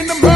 in the